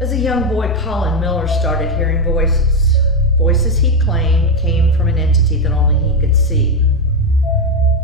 As a young boy, Colin Miller started hearing voices. Voices he claimed came from an entity that only he could see.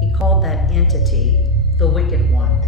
He called that entity the Wicked One.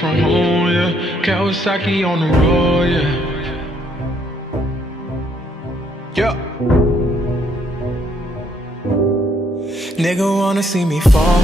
From home, yeah. Kawasaki on the road, yeah. Nigga wanna see me fall.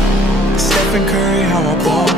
Stephen Curry, how I ball.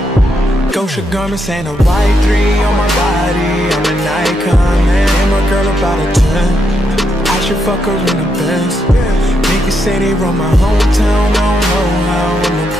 Gosha garments and a white three on my body. I'm an icon, man. My girl about a 10. I should fuck her in the Benz. Niggas say they run my hometown. I don't know how I'm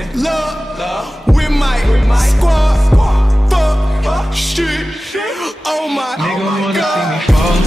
in love with my squad. Fuck, shit. Oh my, Nigga oh my wanna god. see me fall.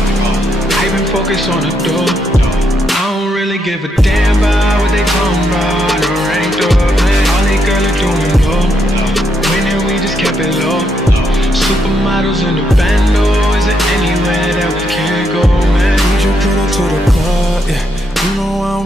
I been focused on the door. I don't really give a damn about what they talking about. The ranked up, man. All they girls are doing low. Winning, we just kept it low. Supermodels in the band. bando. Is there anywhere that we can't go, man? Need your girl to the club, yeah.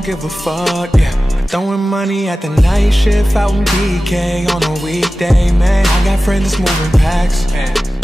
Give a fuck, yeah. Throwing money at the night shift out in BK on a weekday, man. I got friends that's moving packs.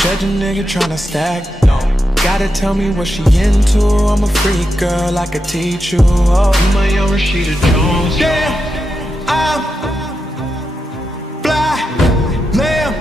Judge a nigga tryna stack. no Gotta tell me what she into. I'm a freak girl, I could teach you. Oh, You my young Rashida Jones. Damn, I'm fly, lamb,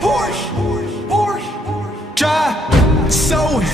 Porsche, Porsche, drive, sewing,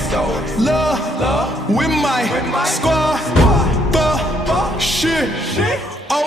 love, with my squad,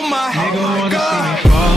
my Nigga wanna god. see me fall.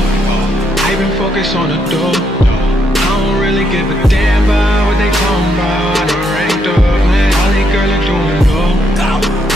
I been focused on the door. I don't really give a damn about what they talking about. I'm ranked up, man. All they girls are doing low.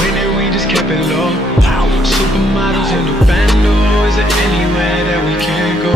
Winning, we just kept it low. Supermodels in the bando. Is there anywhere that we can't go,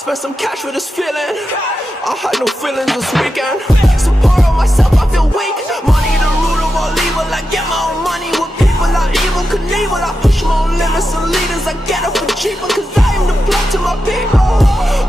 spent some cash for this feeling. I had no feelings this weekend. Support on myself, I feel weak. Money the root of all evil. I get my own money with people I Evel Knievel. I push my own limits and leaders. I get it for cheaper cause I am the blood to my people.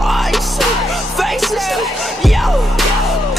Ice, faces, yo,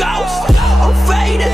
ghost. I'm faded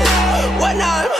when I'm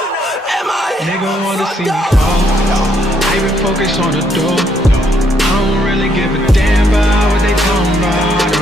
am I Nigga wanna see me fall. I been focused on the door. I don't really give a damn about what they talking about.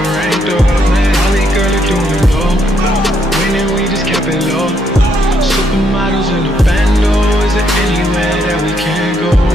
wheels in a bando? Is there anywhere that we can go?